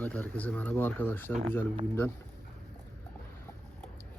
Evet herkese merhaba arkadaşlar güzel bir günden.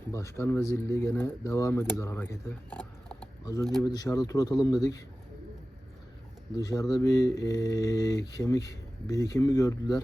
Başkan ve Zilli gene devam ediyorlar harekete. Az önce bir dışarıda tur atalım dedik. Dışarıda bir eee, kemik birikimi gördüler.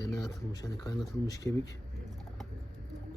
Yeni atılmış hani kaynatılmış kemik.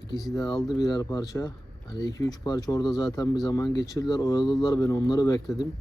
İkisi de aldı birer parça. Hani 2-3 parça orada zaten bir zaman geçirdiler. Oyaladılar beni onları bekledim.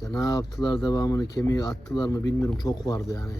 İşte ne yaptılar devamını kemiği attılar mı bilmiyorum çok vardı yani.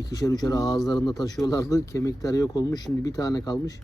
İkişer üçer ağızlarında taşıyorlardı. Kemikler yok olmuş. Şimdi bir tane kalmış.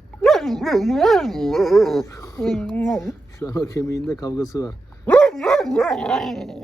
Şu an o kemiğinde kavgası var.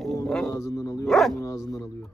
Onun ağzından alıyor, onun ağzından alıyor.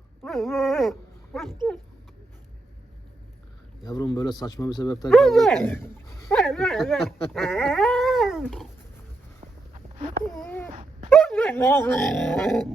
Yavrum böyle saçma bir sebepten kavga etme.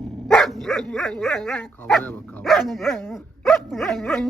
Kavgaya bak kavga.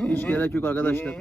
Hiç gerek yok arkadaşlar.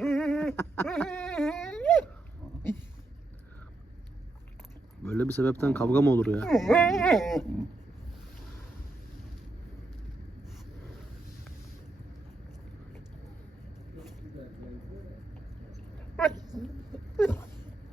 Böyle bir sebepten kavga mı olur ya?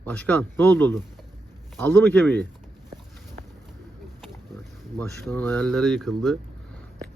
Başkan ne oldu oğlum? Aldı mı kemiği? Başkanın hayalleri yıkıldı.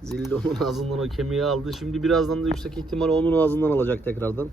Zilli onun ağzından o kemiği aldı. Şimdi birazdan da yüksek ihtimal onun ağzından alacak tekrardan.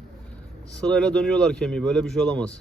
Sırayla dönüyorlar kemiği. Böyle bir şey olamaz.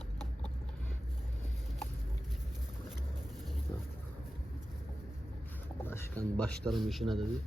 Başkan başlarım işine dedi.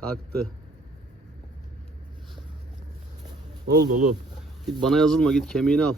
Kalktı. Ne oldu oğlum? Git bana yazılma git kemiğini al.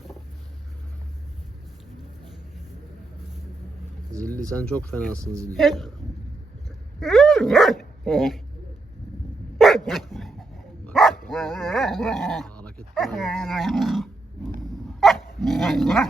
Zilli sen çok fenasın Zilli. Hareketlere bak.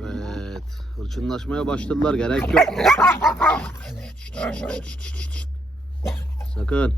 Evet. Hırçınlaşmaya başladılar. Gerek yok. Sakın.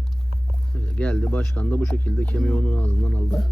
Geldi başkan da bu şekilde kemiği onun ağzından aldı.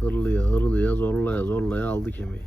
Hırlıya hırlıya zorlaya zorlaya aldı kemiği.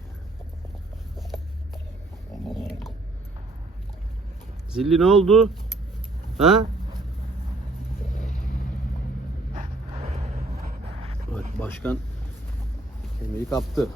Zilli ne oldu? Ha? Evet başkan kemiği kaptı.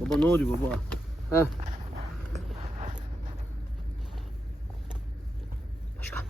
Baba ne oluyor baba? Heh. Başkan.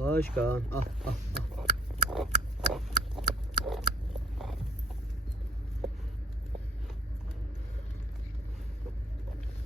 Başkan. Al al al.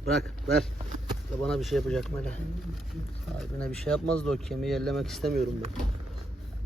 Bırak ver. Da bana bir şey yapacak mı hele? Sahibine bir şey yapmaz da o kemiği ellemek istemiyorum ben.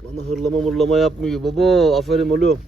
Bana hırlama mırlama yapmıyor baba. Aferin oğlum.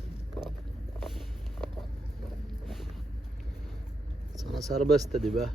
Sana serbest dedi be.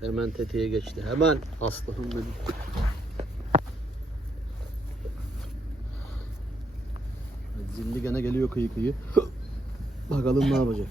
Hemen tetiğe geçti. Hemen aslanım benim. Zilli gene geliyor kıyı kıyı. Bakalım ne yapacak.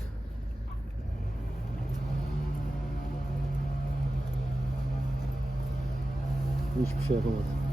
Hiçbir şey yapamadı.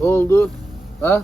Ne oldu? Ha?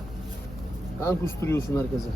Kan kusturuyorsun herkese.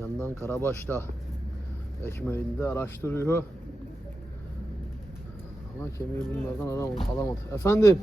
Yandan Karabaş'ta ekmeğinde araştırıyor. Ama kemiği bunlardan alamadı. alamadı. Efendim?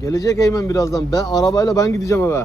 Gelecek Eymen birazdan. Ben arabayla ben gideceğim eve.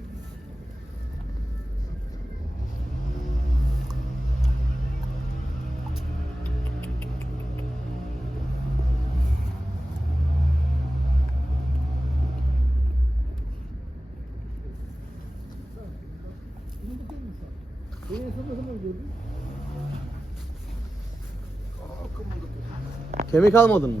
Kemik almadın mı?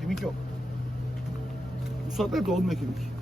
Kemik yok. Bu saatlerde olmuyor kemik.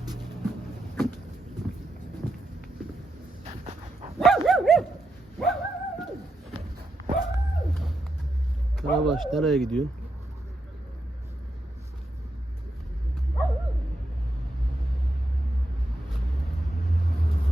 Karabaş nereye gidiyor?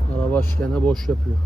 Karabaş gene boş yapıyor.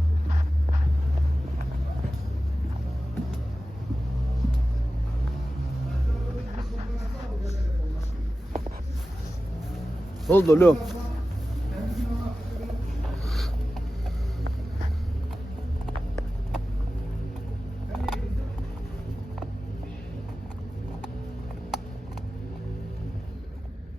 Oldu oğlum.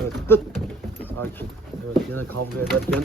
Evet, tıt. Sakin. Evet, gene kavga ederken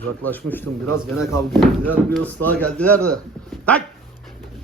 uzaklaşmıştım biraz. Gene kavga ettiler. Bir ıslığa geldiler de. Tak!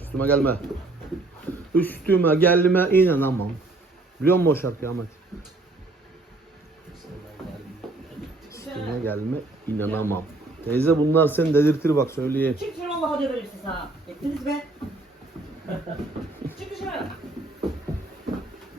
Üstüme gelme. Üstüme gelme inanamam. Biliyor musun o şarkıyı Ahmet? Üstüme gelme inanamam. Teyze bunlar seni delirtir bak söyleyeyim. Çık dışarı Allah'a döverim sizi ha. Ettiniz be. Çık dışarı.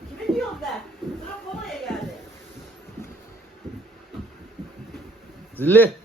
Kime diyorum ben? Sıra Polonya'ya geldi. Zilli.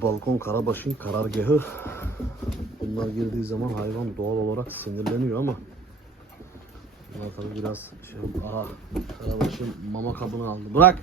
Bu balkon Karabaş'ın karargahı. Bunlar girdiği zaman hayvan doğal olarak sinirleniyor ama Bunlar tabii biraz şey aha Karabaş'ın mama kabını aldı. Bırak.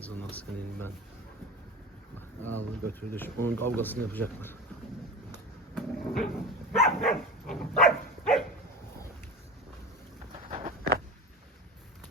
Zaman senin ben. Al götürdü. şu- Onun kavgasını yapacaklar.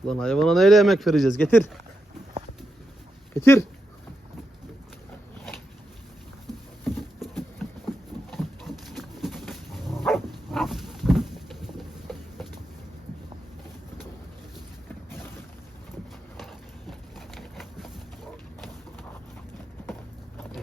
Lan hayvana neyle yemek vereceğiz? Getir. Getir.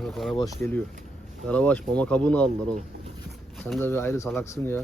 Evet, Karabaş geliyor. Karabaş mama kabını aldılar oğlum. Sen de bir ayrı salaksın ya.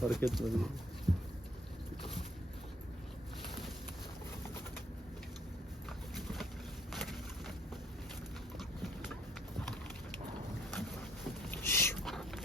Fark etmedi.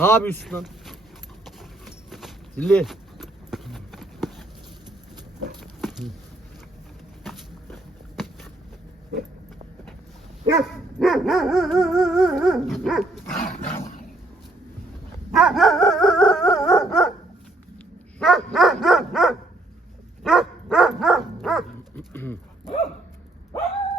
Ne yapıyorsun lan? Zilli.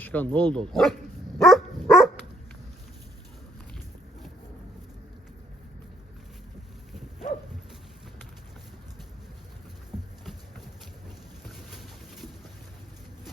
Başkan ne oldu oğlum?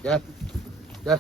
Gel. Gel.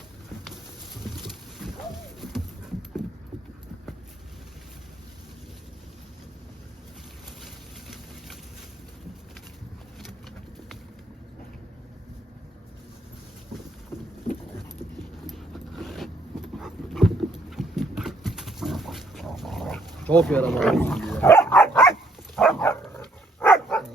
Çok yaramaz.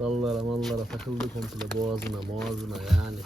ya. Dallara mallara takıldı komple boğazına boğazına yani.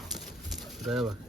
Şuraya bak.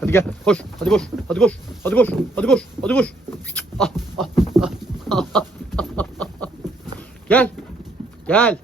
hadi gel koş hadi koş hadi koş hadi koş hadi koş hadi koş. Ah, ah, ah, ah, ah, ah. Gel gel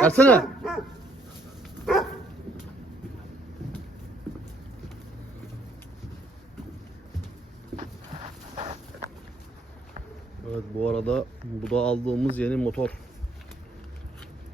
Gelsene. Evet bu arada bu da aldığımız yeni motor.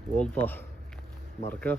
Volta marka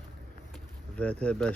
VT5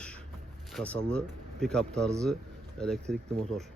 kasalı pickup tarzı elektrikli motor.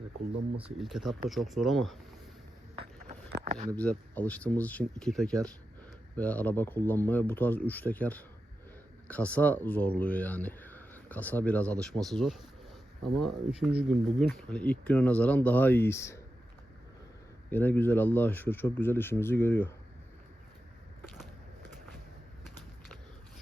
Yani kullanması ilk etapta çok zor ama yani biz hep alıştığımız için iki teker veya araba kullanmaya bu tarz üç teker kasa zorluyor yani. Kasa biraz alışması zor. Ama üçüncü gün bugün hani ilk güne nazaran daha iyiyiz. Yine güzel Allah'a şükür çok güzel işimizi görüyor.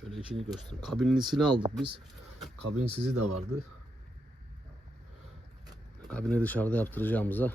Şöyle içini göstereyim. Kabinlisini aldık biz. Kabinsizi de vardı. Kabini dışarıda yaptıracağımıza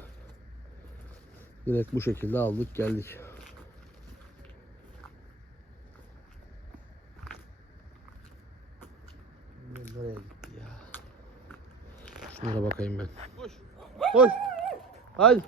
direkt bu şekilde aldık geldik. Nereye gitti ya? Şunlara bakayım ben. Koş. Koş. Hadi.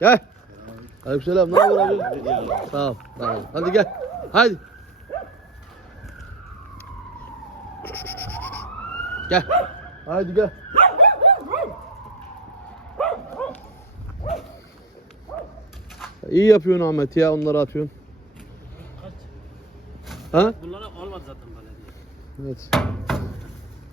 Gel. Aleykümselam. Ne haber abi? Sağ ol. Sağ ol. Hadi gel. Hadi. Gel. Hadi gel. İyi yapıyorsun Ahmet ya onları atıyorsun. Ha? Bunları almadı zaten belediye. Evet.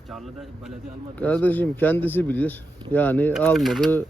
Carlı'da belediye almadı. Kardeşim kendisi bilir. Yani almadı.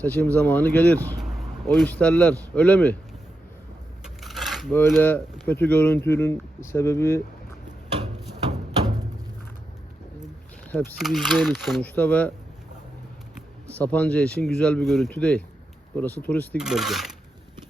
Seçim zamanı gelir. O isterler. Öyle mi? Böyle kötü görüntünün sebebi hepsi biz değiliz sonuçta ve Sapanca için güzel bir görüntü değil. Burası turistik bölge.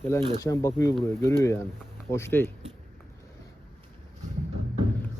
Gelen geçen bakıyor buraya, görüyor yani. Hoş değil.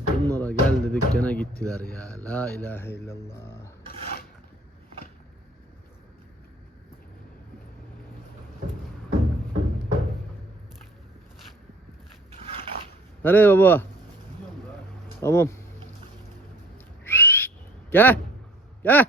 Bunlara gel dedik gene gittiler ya. La ilahe illallah. Nereye baba? Tamam. Gel. Gel.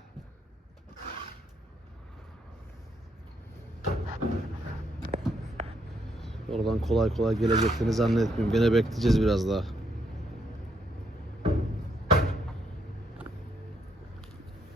Oradan kolay kolay geleceklerini zannetmiyorum. Gene bekleyeceğiz biraz daha.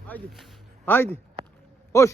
Haydi. Haydi. Koş.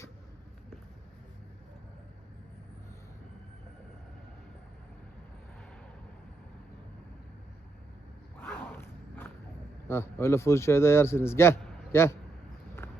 Hah, öyle fırçayı da yersiniz. Gel. Gel.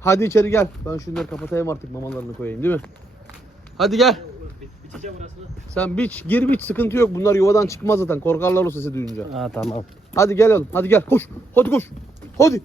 Hadi içeri gel. Ben şunları kapatayım artık mamalarını koyayım değil mi? Hadi gel. Biçeceğim orasını. Sen biç, gir biç sıkıntı yok. Bunlar yuvadan çıkmaz zaten. Korkarlar o sesi duyunca. Ha tamam. Hadi gel oğlum. Hadi gel. Koş. Hadi koş. Hadi.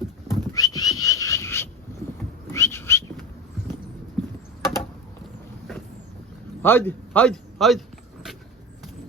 Haydi. Haydi. Haydi.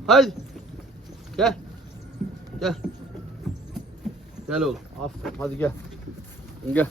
Haydi. Gel. Gel. Gel oğlum. Aferin. Hadi gel. Gel.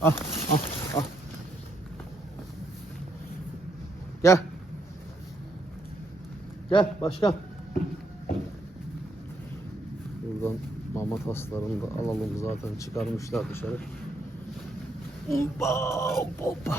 Al. Al. Al. Gel. Gel başkan. Buradan mama taslarını da alalım zaten çıkarmışlar dışarı. Hoppa hoppa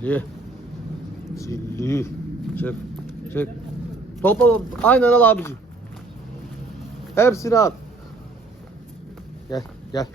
Zilli. Zilli. Çek. Çek. Topla. Aynen al abicim. Hepsini at. Gel gel.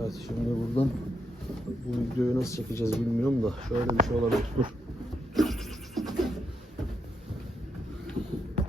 Evet şimdi buradan bu videoyu nasıl çekeceğiz bilmiyorum da şöyle bir şey olabilir. Dur.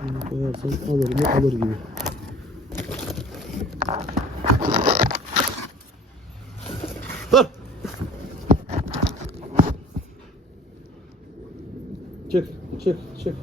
Bunu koyarsam alır mı alır gibi. Çık çık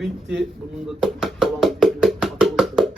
bitti. Bunun da kalan dibine atalım şöyle.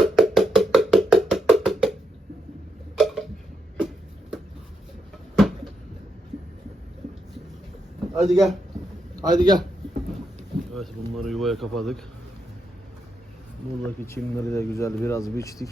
Haydi gel. Haydi gel. Evet bunları yuvaya kapadık. Buradaki çimleri de güzel biraz biçtik.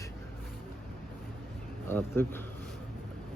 Artık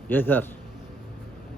yeter.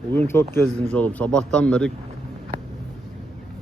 Bugün çok gezdiniz oğlum. Sabahtan beri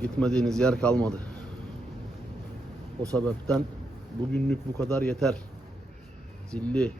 gitmediğiniz yer kalmadı. O sebepten bugünlük bu kadar yeter. Zilli.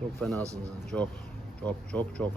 Çok fenasın sen. Çok. Çok çok çok.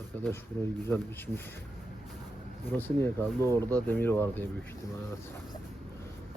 Arkadaş burayı güzel biçmiş. Burası niye kaldı? Orada demir var diye büyük ihtimal. Evet.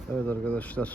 Evet arkadaşlar.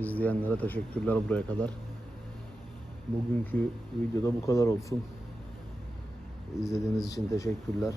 izleyenlere teşekkürler buraya kadar. Bugünkü videoda bu kadar olsun. İzlediğiniz için teşekkürler.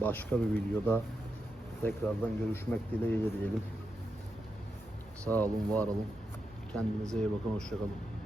Başka bir videoda tekrardan görüşmek dileğiyle diyelim. Sağ olun, var olun. Kendinize iyi bakın, hoşçakalın.